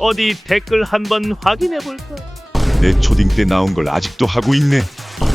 어디 댓글 한번 확인해 볼까? 내 초딩 때 나온 걸 아직도 하고 있네.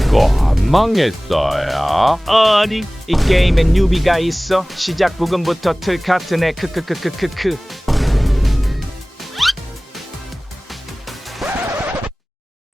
이거 안 망했어요? 아, 아니 이 게임엔 뉴비가 있어 시작 부금부터 틀 같으네 크크크크크크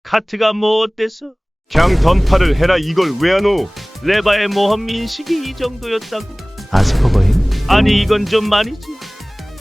카트가 뭐 어때서? 그냥 던파를 해라 이걸 왜 하노? 레바의 모험 인식이 이 정도였다고? 아스퍼거인? 아니 이건 좀 많이지.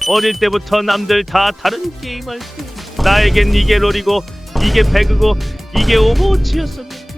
어릴 때부터 남들 다 다른 게임 할 때 나에겐 이게 롤이고 이게 배그고 이게 오버워치였었는데.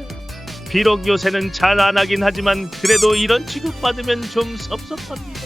비록 요새는 잘 안 하긴 하지만 그래도 이런 취급받으면 좀 섭섭합니다.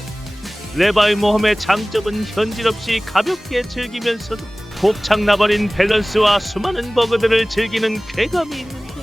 레바의 모험의 장점은 현질 없이 가볍게 즐기면서도 곱창 나버린 밸런스와 수많은 버그들을 즐기는 쾌감이 있는데.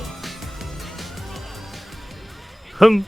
흠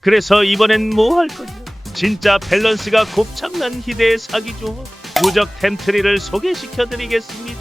그래서 이번엔 뭐 할 거냐 진짜 밸런스가 곱창난 희대의 사기죠 무적 템트리를 소개시켜 드리겠습니다.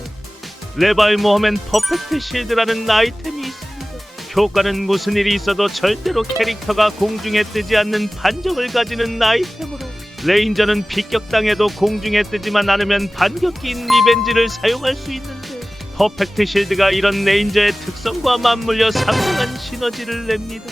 레바의 모험엔 퍼펙트 실드라는 아이템이 있습니다. 효과는 무슨 일이 있어도 절대로 캐릭터가 공중에 뜨지 않는 반정을 가지는 아이템으로 레인저는 비격당해도 공중에 뜨지만 않으면 반격기인 리벤지를 사용할 수 있는데 퍼펙트 실드가 이런 레인저의 특성과 맞물려 상당한 시너지를 냅니다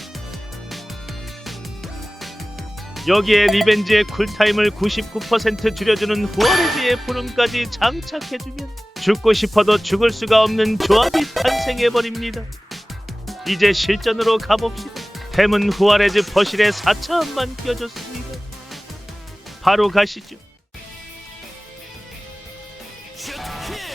여기에 리벤지의 쿨타임을 99% 줄여주는 후아레지의 부름까지 장착해주면 죽고 싶어도 죽을 수가 없는 조합이 탄생해버립니다. 이제 실전으로 가봅시다. 템은 후아레즈 버실에 4차함만 껴줬습니다. 바로 가시죠.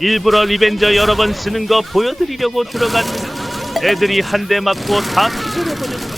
일부러 리벤저 여러 번 쓰는 거 보여드리려고 들어갔는데 애들이 한 대 맞고 다 기절해버렸다.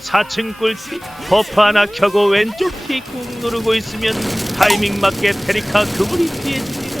4층 꿀팁 버프 하나 켜고 왼쪽 키 꾹 누르고 있으면 타이밍 맞게 페리카 그물이 피해줍니다.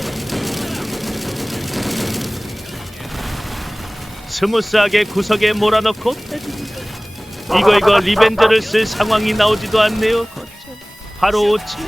스무스하게 구석에 몰아넣고. 이거 이거 리벤저를 쓸 상황이 나오지도 않네요. 바로 5층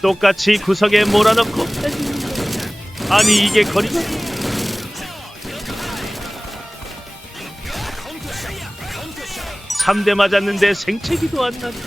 똑같이 구석에 몰아넣고. 아니 이게 거리가 3대 맞았는데 생채기도 안 났고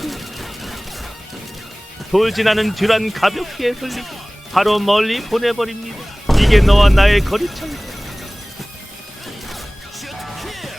돌진하는 듀란 가볍게 흘리고 바로 멀리 보내버립니다. 이게 너와 나의 거리 차이다.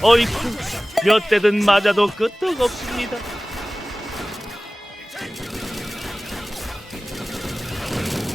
어이쿠 몇 대든 맞아도 끄떡 없습니다.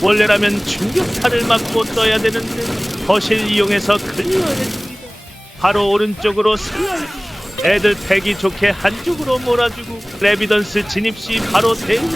원래라면 충격파를 맞고 떠야 되는데 거실 이용해서 클리어해줍니다. 바로 오른쪽으로 슬라이드. 애들 패기 좋게 한쪽으로 몰아주고 레비던스 진입 시 바로 대응.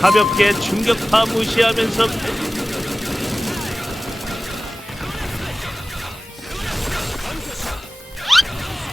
가볍게 충격파 무시하면서 패-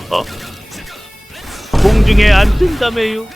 어? 공중에 안 뜬다며요.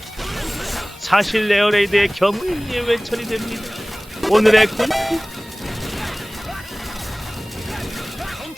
사실 레어레이드의 경우에 예외 처리됩니다. 오늘의 꿀팁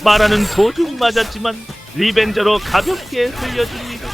말하는 도중 맞았지만 리벤저로 가볍게 흘려줍니다.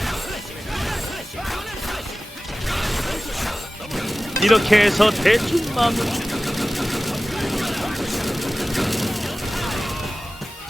이렇게 해서 대충 마무리.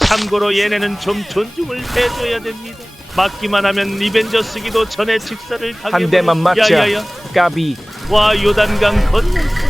참고로 얘네는 좀 존중을 해줘야 됩니다. 맞기만 하면 리벤저 쓰기도 전에 직사를 당해. 한 대만 맞자 야야야. 까비 와 요단강 건너.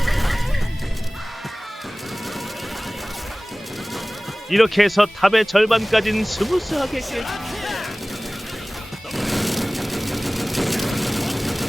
이렇게 해서 탑의 절반까진 스무스하게 깨.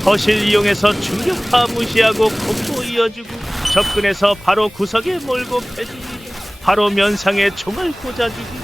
거실 이용해서 충격파 무시하고 콤보 이어주고 접근해서 바로 구석에 몰고 패줍니다. 바로 면상에 총알 꽂아주기.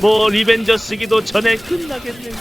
뭐 리벤저 쓰기도 전에 끝나겠네요.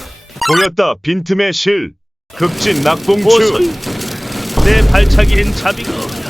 보였다 빈틈의 실. 극진 뭐 낙공추. 소유? 내 발차기엔 자비가 없다.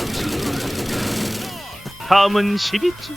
다음은 12층.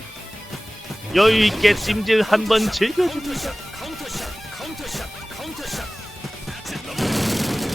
여유 있게 찜질 한 번 즐겨줍니다.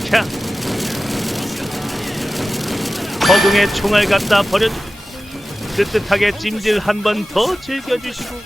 자, 허공에 총알 갖다 버려주고 뜨뜻하게 찜질 한 번 더 즐겨주시고.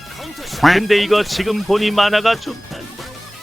근데 이거 지금 보니 만화가 좀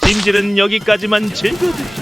찜질은 여기까지만 즐겨주시고.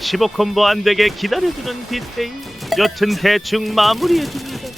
15 콤보 안 되게 기다려주는 디데이. 여튼 대충 마무리해줍니다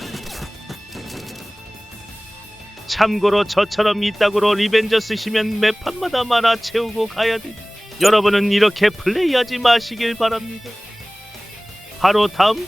참고로 저처럼 이따구로 리벤저 쓰시면 매 판마다 많아 채우고 가야 돼. 여러분은 이렇게 플레이하지 마시길 바랍니다. 바로 다음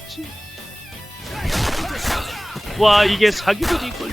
주와 이게 사기들이군.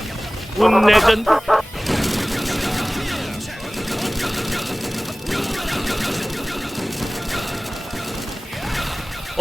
운 레전드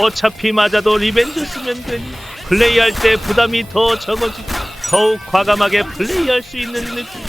어차피 맞아도 리벤저 쓰면 되니 플레이할 때 부담이 더 적어지고 더욱 과감하게 플레이할 수 있는 느낌.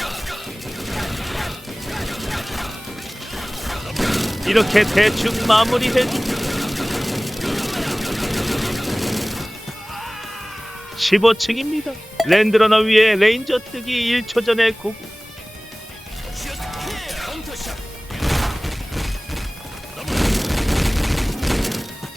이렇게 대충 마무리해줍니다. 15층입니다. 랜드러너 위에 레인저 뜨기 1초 전에 고고.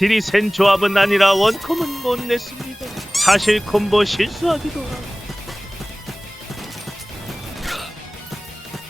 딜이 센 조합은 아니라 원콤은 못 냈습니다. 사실 콤보 실수하기도 하고.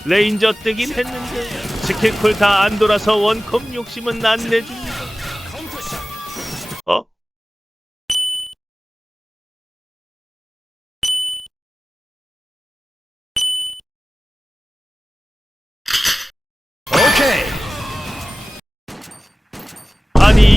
레인저 뜨긴 했는데 스킬쿨 다 안 돌아서 원콤 욕심은 안 내줍니다.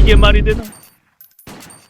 이게 말이 되나?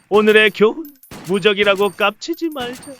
오늘의 교훈 무적이라고 깝치지 말자.